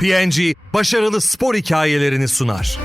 PNG başarılı spor hikayelerini sunar.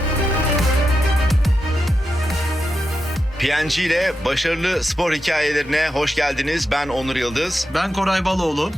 PNG ile başarılı spor hikayelerine hoş geldiniz. Ben Onur Yıldız. Ben Koray Baloğlu.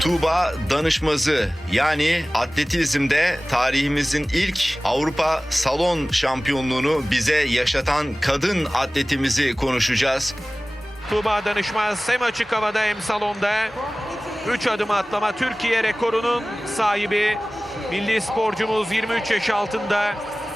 Tuğba Danışmazı yani atletizmde tarihimizin ilk Avrupa Salon Şampiyonluğunu bize yaşatan kadın atletimizi konuşacağız. Tuğba Danışmaz. Hem açık havada hem salonda. 3 adım atlama. Türkiye rekorunun sahibi. Milli sporcumuz 23 yaş altında.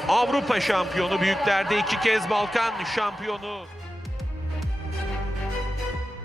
Avrupa şampiyonu. Büyüklerde iki kez Balkan şampiyonu.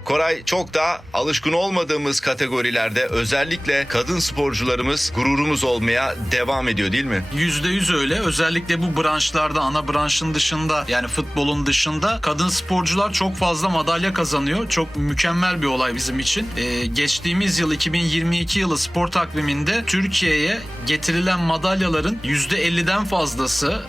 Koray çok da alışkın olmadığımız kategorilerde özellikle kadın sporcularımız gururumuz olmaya devam ediyor değil mi? Yüzde yüz öyle. Özellikle bu branşlarda, ana branşın dışında yani futbolun dışında kadın sporcular çok fazla madalya kazanıyor. Çok mükemmel bir olay bizim için. Ee, geçtiğimiz yıl 2022 yılı spor takviminde Türkiye'ye getirilen madalyaların %50'den fazlası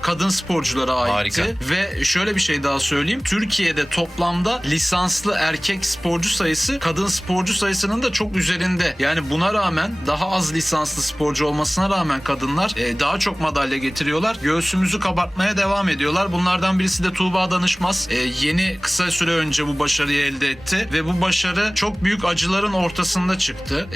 kadın sporculara aitti. Harika. Ve şöyle bir şey daha söyleyeyim. Türkiye'de toplamda lisanslı erkek sporcu sayısı kadın sporcu sayısının da çok üzerinde. Yani buna rağmen daha az lisanslı sporcu olmasına rağmen kadınlar e, daha çok madalya getiriyorlar. Göğsümüzü kabartmaya devam ediyorlar. Bunlardan birisi de Tuğba Danışmaz. E, yeni kısa süre önce bu başarıyı elde etti ve bu başarı çok büyük acıların ortasında çıktı.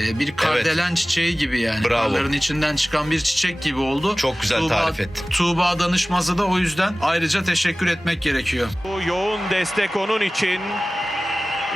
E, bir kardelen çiçeği gibi yani. Bravo. Karların içinden çıkan bir çiçek gibi oldu. Çok güzel tarif ettin. Tuğba Danışmaz'a da o yüzden ayrıca teşekkür etmek gerekiyor. Bu yoğun destek onun için.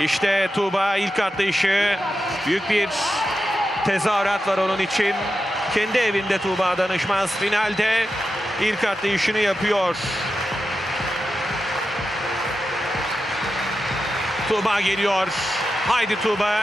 İşte Tuğba ilk atlayışı büyük bir tezahürat var onun için. Kendi evinde Tuğba Danışmaz finalde ilk atlayışını yapıyor. Tuğba geliyor. Haydi Tuğba.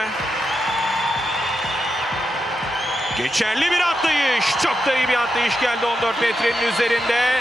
Geçerli bir atlayış. Çok da iyi bir atlayış geldi 14 metrenin üzerinde.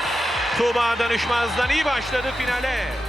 Tuğba Danışmaz'dan iyi başladı finale.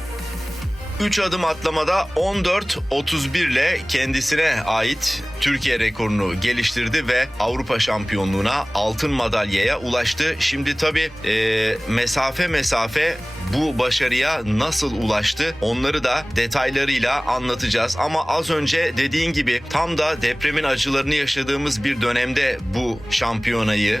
3 adım atlamada 14.31 ile kendisine ait Türkiye rekorunu geliştirdi ve Avrupa şampiyonluğuna altın madalyaya ulaştı. Şimdi tabii e, mesafe mesafe bu başarıya nasıl ulaştı onları da detaylarıyla anlatacağız. Ama az önce dediğin gibi tam da depremin acılarını yaşadığımız bir dönemde bu şampiyonayı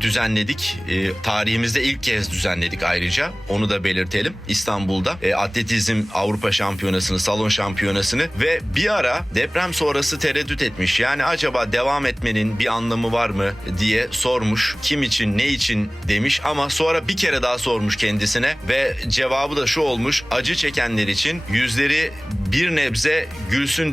düzenledik. E, tarihimizde ilk kez düzenledik ayrıca. Onu da belirtelim. İstanbul'da e, atletizm Avrupa şampiyonasını, salon şampiyonasını ve bir ara deprem sonrası tereddüt etmiş. Yani acaba devam etmenin bir anlamı var mı diye sormuş. Kim için, ne için demiş ama sonra bir kere daha sormuş kendisine ve cevabı da şu olmuş. Acı çekenler için yüzleri bir nebze gülsün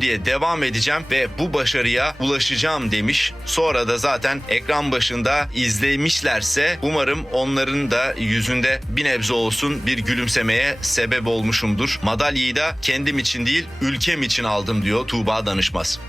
diye devam edeceğim ve bu başarıya ulaşacağım demiş. Sonra da zaten ekran başında izlemişlerse umarım onların da yüzünde bir nebze olsun bir gülümsemeye sebep olmuşumdur. Madalyayı da kendim için değil ülkem için aldım diyor Tuğba Danışmaz.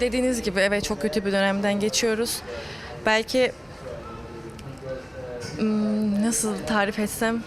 Dediğiniz gibi evet çok kötü bir dönemden geçiyoruz. Belki hmm, nasıl tarif etsem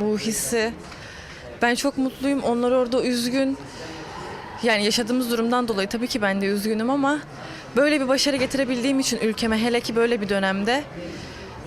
bu hissi. Ben çok mutluyum. Onlar orada üzgün. Yani yaşadığımız durumdan dolayı tabii ki ben de üzgünüm ama böyle bir başarı getirebildiğim için ülkeme hele ki böyle bir dönemde.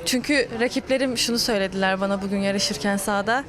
Çünkü rakiplerim şunu söylediler bana bugün yarışırken sahada.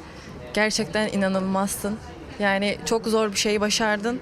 Gerçekten inanılmazsın. Yani çok zor bir şeyi başardın.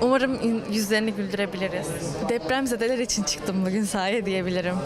Umarım in- yüzlerini güldürebiliriz. Depremzedeler için çıktım bugün sahaya diyebilirim.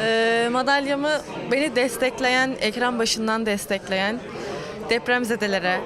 Ee, madalyamı beni destekleyen, ekran başından destekleyen depremzedelere,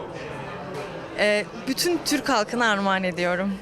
e, bütün Türk halkına armağan ediyorum.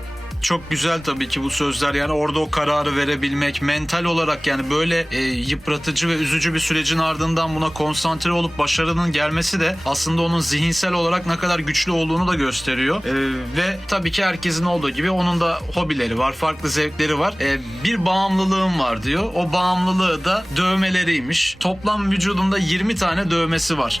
Çok güzel tabii ki bu sözler yani orada o kararı verebilmek mental olarak yani böyle e, yıpratıcı ve üzücü bir sürecin ardından buna konsantre olup başarının gelmesi de aslında onun zihinsel olarak ne kadar güçlü olduğunu da gösteriyor. E, ve tabii ki herkesin olduğu gibi onun da hobileri var, farklı zevkleri var. E, bir bağımlılığım var diyor. O bağımlılığı da dövmeleriymiş. Toplam vücudunda 20 tane dövmesi var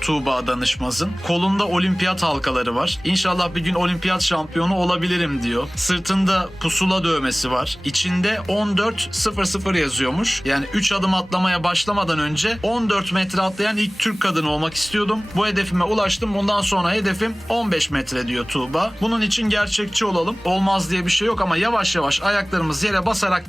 Tuğba Danışmaz'ın. Kolunda olimpiyat halkaları var. İnşallah bir gün olimpiyat şampiyonu olabilirim diyor. Sırtında Sırtında pusula dövmesi var. İçinde 14.00 yazıyormuş. Yani 3 adım atlamaya başlamadan önce 14 metre atlayan ilk Türk kadını olmak istiyordum. Bu hedefime ulaştım. Bundan sonra hedefim 15 metre diyor Tuğba. Bunun için gerçekçi olalım. Olmaz diye bir şey yok ama yavaş yavaş ayaklarımız yere basarak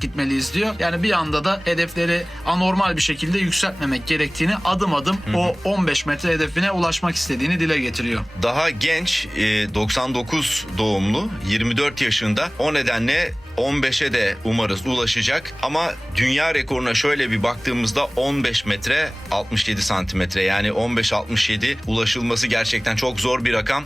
gitmeliyiz diyor. Yani bir anda da hedefleri anormal bir şekilde yükseltmemek gerektiğini adım adım o 15 metre hedefine ulaşmak istediğini dile getiriyor. Daha genç e, 99 doğumlu 24 yaşında o nedenle 15'e de umarız ulaşacak. Ama dünya rekoruna şöyle bir baktığımızda 15 metre 67 santimetre. Yani 15-67 ulaşılması gerçekten çok zor bir rakam.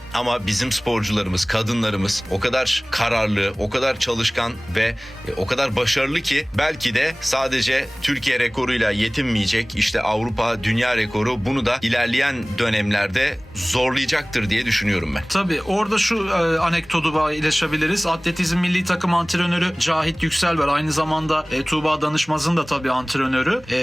Ama bizim sporcularımız kadınlarımız o kadar kararlı o kadar çalışkan ve e, o kadar başarılı ki belki de sadece Türkiye rekoruyla yetinmeyecek işte Avrupa dünya rekoru. Bunu da ilerleyen dönemlerde zorlayacaktır diye düşünüyorum ben. Tabii orada şu e, anekdotu paylaşabiliriz. Atletizm milli takım antrenörü Cahit Yüksel var. Aynı zamanda e, Tuğba Danışmaz'ın da tabii antrenörü.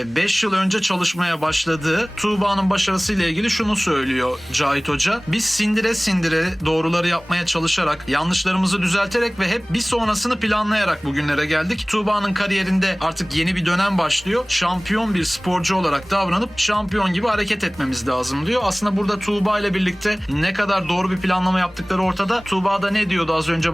5 yıl önce çalışmaya başladığı Tuğba'nın başarısıyla ilgili şunu söylüyor Cahit Hoca. Biz sindire sindire doğruları yapmaya çalışarak, yanlışlarımızı düzelterek ve hep bir sonrasını planlayarak bugünlere geldik. Tuğba'nın kariyerinde artık yeni bir dönem başlıyor. Şampiyon bir sporcu olarak davranıp şampiyon gibi hareket etmemiz lazım diyor. Aslında burada Tuğba ile birlikte ne kadar doğru bir planlama yaptıkları ortada. Tuğba da ne diyordu az önce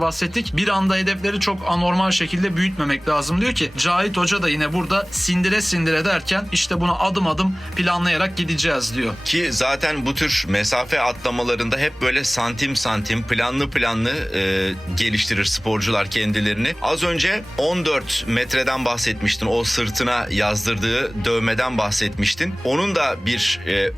bahsettik. Bir anda hedefleri çok anormal şekilde büyütmemek lazım diyor ki Cahit Hoca da yine burada sindire sindire derken işte buna adım adım planlayarak gideceğiz diyor. Ki zaten bu tür mesafe atlamalarında hep böyle santim santim planlı planlı e, geliştirir sporcular kendilerini. Az önce 14 metreden bahsetmiştin. O sırtına yazdırdığı dövmeden bahsetmiştin. Onun da bir e,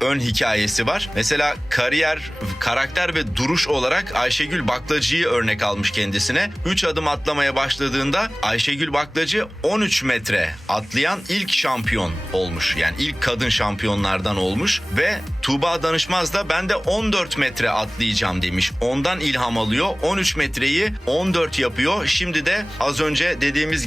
ön hikayesi var. Mesela kariyer, karakter ve duruş olarak Ayşegül Baklacı'yı örnek almış kendisine. 3 adım atlamaya başladığında Ayşegül Baklacı 13 metre atlayan ilk şampiyon olmuş. Yani ilk kadın şampiyonlardan olmuş ve Tuğba Danışmaz da ben de 14 metre atlayacağım demiş. Ondan ilham alıyor. 13 metreyi 14 yapıyor. Şimdi de az önce dediğimiz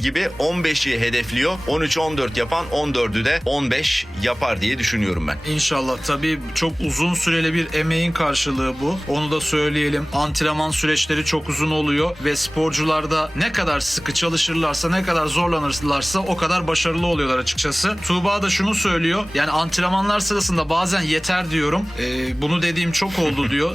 gibi 15'i hedefliyor. 13-14 yapan 14'ü de 15 yapar diye düşünüyorum ben. İnşallah tabii çok uzun süreli bir emeğin karşılığı bu. Onu da söyleyelim. Antrenman süreçleri çok uzun oluyor ve sporcular da ne kadar sıkı çalışırlarsa, ne kadar zorlanırlarsa o kadar başarılı oluyorlar açıkçası. Tuğba da şunu söylüyor. Yani antrenmanlar sırasında bazen yeter diyorum. Ee, bunu dediğim çok oldu diyor.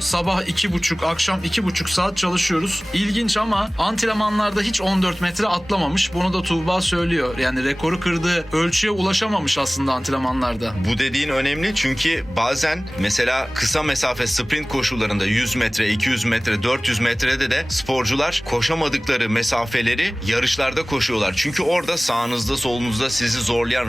Sabah iki buçuk, akşam iki buçuk saat çalışıyoruz. İlginç ama antrenmanlarda hiç 14 metre atlamamış. Bunu da Tuğba söylüyor. Yani rekoru kırdığı ölçüye ulaşamamış aslında antrenmanlarda. Bu dediğin önemli çünkü bazen mesela kısa mesafe sprint koşularında 100 metre, 200 metre, 400 metrede de sporcular koşamadıkları mesafeleri yarışlarda koşuyorlar. Çünkü orada sağınızda solunuzda sizi zorlayan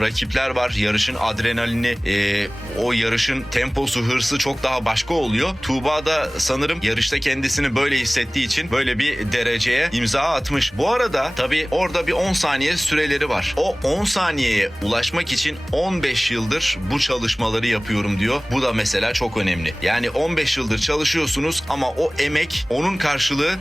rakipler var. Yarışın adrenalini, e, o yarışın temposu, hırsı çok daha başka oluyor. Tuğba da sanırım yarışta kendisini böyle hissettiği için böyle bir dereceye imza atmış. Bu arada tabii orada bir 10 saniye süreleri var. O 10 saniyeye ulaşmak için 15 yıldır bu çalışmaları yapıyorum diyor. Bu da mesela çok önemli. Yani 15 yıldır çalışıyorsunuz ama o emek, onun karşılığı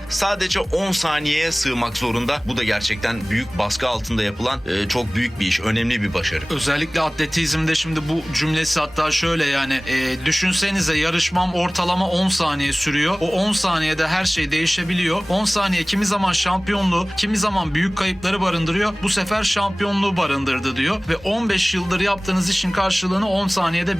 sadece 10 saniyeye sığmak zorunda. Bu da gerçekten büyük baskı altında yapılan e, çok büyük bir iş, önemli bir başarı. Özellikle atletizmde şimdi bu cümlesi hatta şöyle yani e, düşünsenize yarışmam ortalama 10 saniye sürüyor. O 10 saniyede her şey değişebiliyor. 10 saniye kimi zaman şampiyonluğu, kimi zaman büyük kayıpları barındırıyor. Bu sefer şampiyonluğu barındırdı diyor ve 15 yıldır yaptığınız işin karşılığını 10 saniyede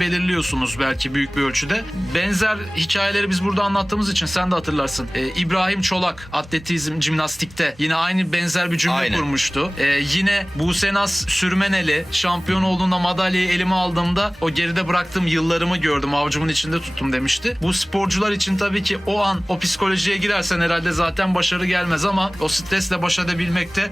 belirliyorsunuz belki büyük bir ölçüde. Benzer hikayeleri biz burada anlattığımız için sen de hatırlarsın. E, İbrahim Çolak atletizm jimnastikte yine aynı benzer bir cümle Aynen. kurmuştu. E, yine Buse Naz Sürmeneli şampiyon olduğunda madalyayı elime aldığımda o geride bıraktığım yıllarımı gördüm. Avucumun içinde tuttum demişti. Bu sporcular için tabii ki o an o psikolojiye girersen herhalde zaten başarı gelmez ama o stresle baş edebilmek de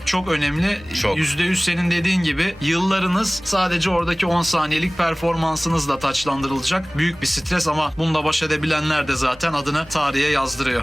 çok önemli. Çok. %100 senin dediğin gibi yıllarınız sadece oradaki 10 saniyelik performansınızla taçlandırılacak. Büyük bir stres ama bununla baş edebilenler de zaten adını tarihe yazdırıyor.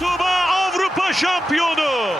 Tuğba Avrupa şampiyonu.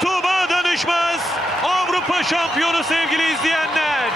Tuğba Danışmaz Avrupa şampiyonu sevgili izleyenler.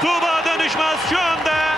Tuğba Danışmaz şu anda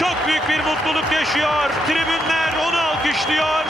çok büyük bir mutluluk yaşıyor. Tribünler onu alkışlıyor.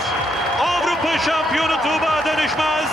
Avrupa şampiyonu Tuğba Danışmaz.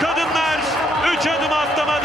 Kadınlar 3 adım atlamada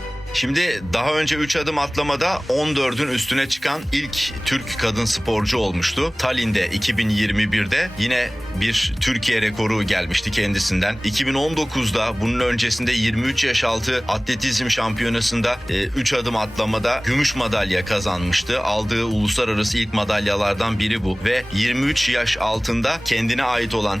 Şimdi daha önce 3 adım atlamada 14'ün üstüne çıkan ilk Türk kadın sporcu olmuştu. Tallinn'de 2021'de yine bir Türkiye rekoru gelmişti kendisinden. 2019'da bunun öncesinde 23 yaş altı atletizm şampiyonasında 3 adım atlamada gümüş madalya kazanmıştı. Aldığı uluslararası ilk madalyalardan biri bu ve 23 yaş altında kendine ait olan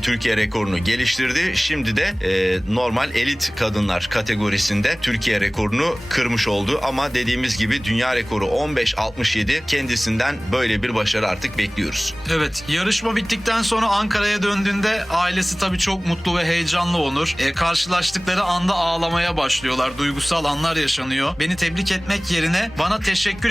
Türkiye rekorunu geliştirdi. Şimdi de e, normal elit kadınlar kategorisinde Türkiye rekorunu kırmış oldu ama dediğimiz gibi dünya rekoru 15.67 kendisinden böyle bir başarı artık bekliyoruz. Evet yarışma bittikten sonra Ankara'ya döndüğünde ailesi tabii çok mutlu ve heyecanlı Onur. E, karşılaştıkları anda ağlamaya başlıyorlar. Duygusal anlar yaşanıyor. Beni tebrik etmek yerine bana teşekkür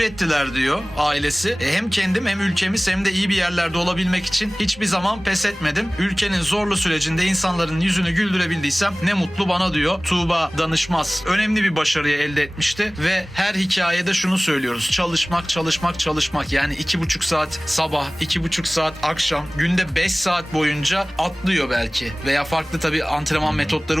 ettiler diyor ailesi. E, hem kendim hem ülkemiz hem de iyi bir yerlerde olabilmek için hiçbir zaman pes etmedim. Ülkenin zorlu sürecinde insanların yüzünü güldürebildiysem ne mutlu bana diyor Tuğba Danışmaz. Önemli bir başarıyı elde etmişti ve her hikayede şunu söylüyoruz. Çalışmak, çalışmak, çalışmak. Yani iki buçuk saat sabah, iki buçuk saat akşam, günde 5 saat boyunca atlıyor belki. Veya farklı tabii antrenman metotları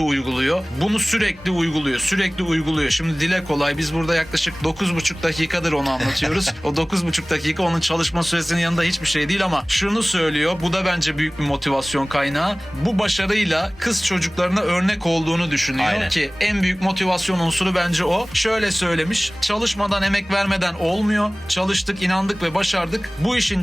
uyguluyor. Bunu sürekli uyguluyor, sürekli uyguluyor. Şimdi dile kolay. Biz burada yaklaşık 9,5 dakikadır onu anlatıyoruz. o 9,5 dakika onun çalışma süresinin yanında hiçbir şey değil ama şunu söylüyor. Bu da bence büyük bir motivasyon kaynağı. Bu başarıyla kız çocuklarına örnek olduğunu düşünüyor Aynen. ki en büyük motivasyon unsuru bence o. Şöyle söylemiş. Çalışmadan emek vermeden olmuyor. Çalıştık, inandık ve başardık. Bu işin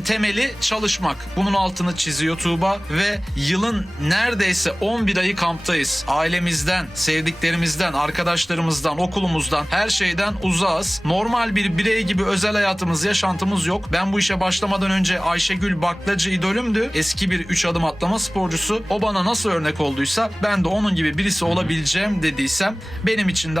temeli çalışmak. Bunun altını çiziyor Tuğba ve yılın neredeyse 11 ayı kamptayız. Ailemizden, sevdiklerimizden, arkadaşlarımızdan, okulumuzdan, her şeyden uzağız. Normal bir birey gibi özel hayatımız, yaşantımız yok. Ben bu işe başlamadan önce Ayşegül Baklacı idolümdü. Eski bir 3 adım atlama sporcusu. O bana nasıl örnek olduysa ben de onun gibi birisi olabileceğim dediysem benim için de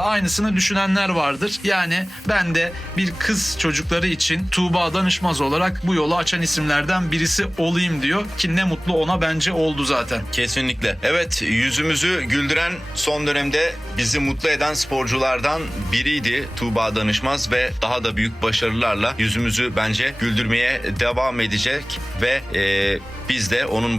aynısını düşünenler vardır. Yani ben de bir kız çocukları için Tuğba Danışmaz olarak bu yolu açan isimlerden birisi olayım diyor ki ne mutlu ona bence oldu zaten. Kesinlikle. Evet yüzümüzü güldüren son dönemde bizi mutlu eden sporculardan biriydi Tuğba Danışmaz ve daha da büyük başarılarla yüzümüzü bence güldürmeye devam edecek ve e, biz de onun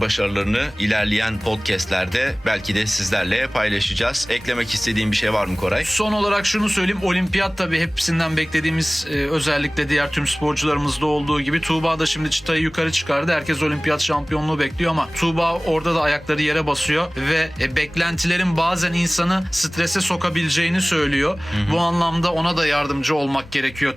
başarılarını ilerleyen podcastlerde belki de sizlerle paylaşacağız. Eklemek istediğim bir şey var mı Koray? Son olarak şunu söyleyeyim. Olimpiyat tabii hepsinden beklediğimiz e, özellikle diğer tüm sporcularımızda olduğu gibi Tuğba da şimdi çıtayı yukarı çıkardı. Herkes olimpiyat şampiyonluğu bekliyor ama Tuğba orada da ayakları yere basıyor ve e, beklentilerin bazen insanı strese sokabileceğini söylüyor. Bu anlamda ona da yardımcı olmak gerekiyor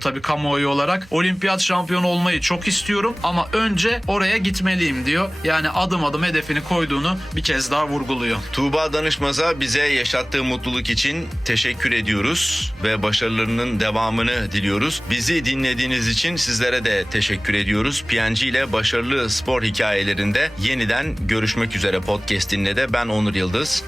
tabii kamuoyu olarak. Olimpiyat şampiyonu olmayı çok istiyorum ama önce oraya gitmeliyim diyor. Yani adım adım hedefini koyduğunu bir kez daha vurguluyor. Tuğba Danışmaz'a bize yaşattığı mutluluk için teşekkür ediyoruz ve başarılarının devamını diliyoruz. Bizi dinlediğiniz için sizlere de teşekkür ediyoruz. PNG ile başarılı spor hikayelerinde yeniden görüşmek üzere podcast'inle de ben Onur Yıldız.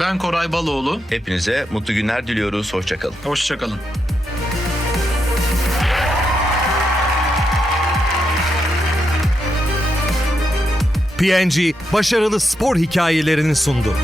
Ben Koray Baloğlu. Hepinize mutlu günler diliyoruz. Hoşçakalın. Hoşçakalın. PNG başarılı spor hikayelerini sundu.